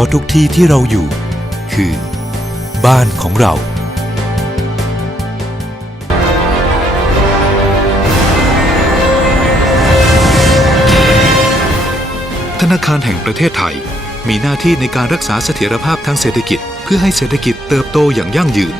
ราะทุกที่ที่เราอยู่ คือ บ้านของเรา ธนาคารแห่งประเทศไทย มีหน้าที่ในการรักษาเสถียรภาพทางเศรษฐกิจ เพื่อให้เศรษฐกิจเติบโตอย่างยั่งยืน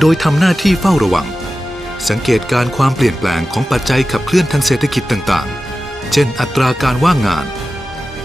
โดยทำหน้าที่เฝ้าระวัง สังเกตการความเปลี่ยนแปลงของปัจจัยขับเคลื่อนทางเศรษฐกิจต่างๆ เช่น อัตราการว่างงาน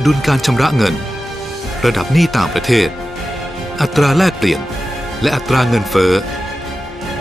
ดุลการชำระเงิน ระดับหนี้ต่างประเทศ อัตราแลกเปลี่ยน และอัตราเงินเฟ้อ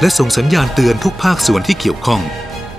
และส่งสัญญาณเตือนทุกภาคส่วนที่เกี่ยวข้อง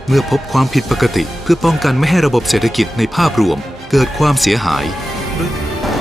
เมื่อพบความผิดปกติเพื่อป้องกันไม่ให้ระบบเศรษฐกิจในภาพรวม เกิดความเสียหาย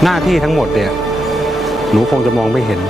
หน้าที่ทั้งหมดเนี่ยหนูคงจะมองไม่เห็น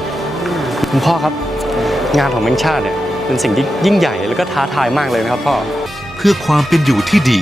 คุณพ่อครับ งานของแบงค์ชาติเนี่ยเป็นสิ่งที่ยิ่งใหญ่แล้วก็ท้าทายมากเลยนะครับพ่อ เพื่อความเป็นอยู่ที่ดี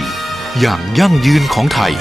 อย่างยั่งยืนของไทย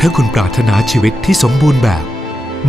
ถ้าคุณปรารถนาชีวิตที่สมบูรณ์แบบ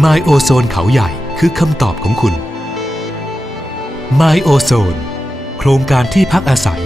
My Ozone เขาใหญ่คือคำตอบของคุณ My Ozone โครงการที่พักอาศัย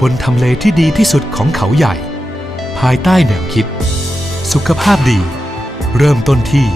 บนทำเลที่ดีที่สุดของเขาใหญ่ ภายใต้แนวคิด สุขภาพดี เริ่มต้นที่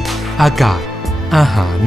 อากาศ อาหาร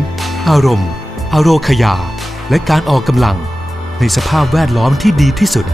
อารมณ์ อโรคยา และการออกกำลัง ในสภาพแวดล้อมที่ดีที่สุด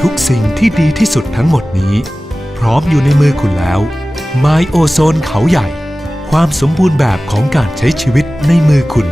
ทุกสิ่งที่ดีที่สุดทั้งหมดนี้ พร้อมอยู่ในมือคุณแล้ว ไมโอโซนเขาใหญ่ ความสมบูรณ์แบบของการใช้ชีวิตในมือคุณ